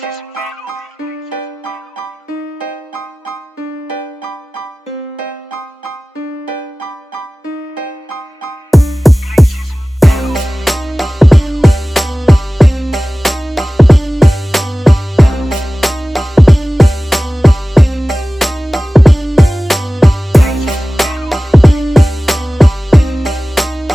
Chasing family.